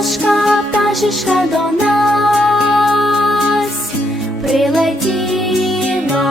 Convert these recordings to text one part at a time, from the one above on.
пташка, пташечка до нас прилетіла,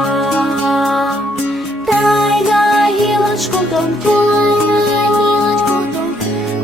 та на гілочку тонку,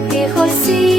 тихо сіла,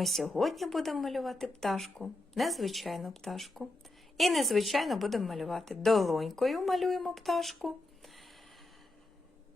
Ми сьогодні будемо малювати пташку, незвичайну пташку. І незвичайно будемо малювати долонькою малюємо пташку.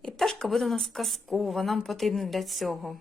І пташка буде у нас казкова. Нам потрібно для цього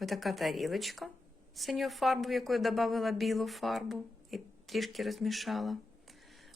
ось така тарілочка синьою фарбою, яку я додала білу фарбу і трішки розмішала.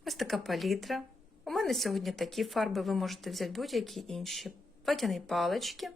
Ось така палітра. У мене сьогодні такі фарби, ви можете взяти будь-які інші. Ватяні палички,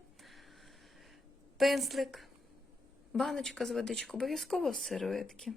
пензлик, баночка з водичкою, обов'язково з серветки.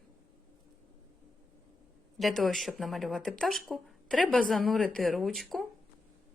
Для того, щоб намалювати пташку, треба занурити ручку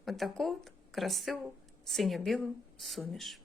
в таку от красиву синьо-білу суміш.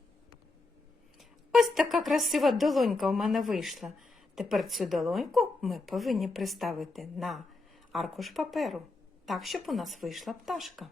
Ось така красива долонька у мене вийшла. Тепер цю долоньку ми повинні приставити на аркуш паперу, так, щоб у нас вийшла пташка.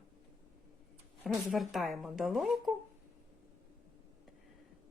Розвертаємо долоньку.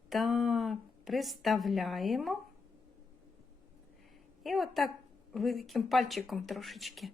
Так, приставляємо. І отак великим пальчиком трошечки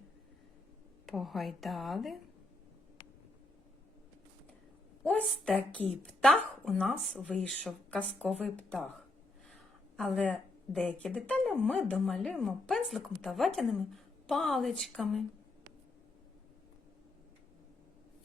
погайдали. Ось такий птах у нас вийшов, казковий птах. Але деякі деталі ми домалюємо пензликом та ватяними паличками.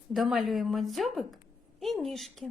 Домалюємо дзьобик і ніжки.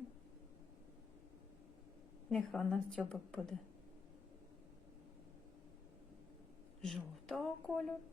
Нехай у нас дзьобик буде жовтого кольору.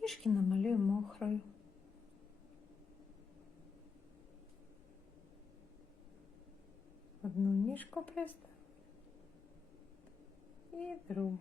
Ніжки намалюємо мохрою. Одну ніжку пристав і другу.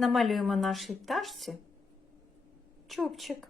Намалюємо нашій пташці чубчик.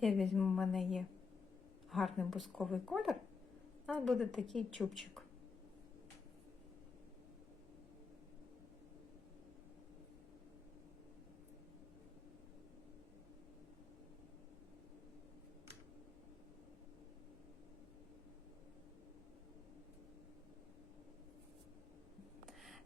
Я візьму, в мене є гарний бусковий колір. У нас буде такий чубчик.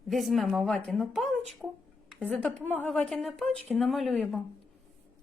Візьмемо ватяну паличку і за допомогою ватяної палички намалюємо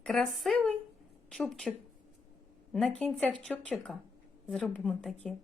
красивий чубчик. На кінцях чубчика зробимо такі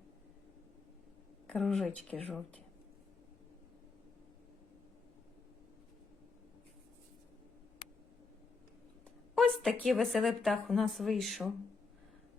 кружечки жовті. Ось такий веселий птах у нас вийшов.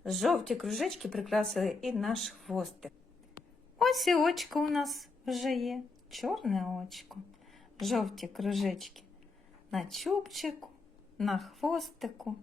Жовті кружечки прикрасили і наш хвостик. Ось і очко у нас вже є. Чорне очко, жовті кружечки на чубчику, на хвостику.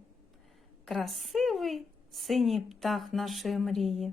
Красивий синій птах нашої мрії.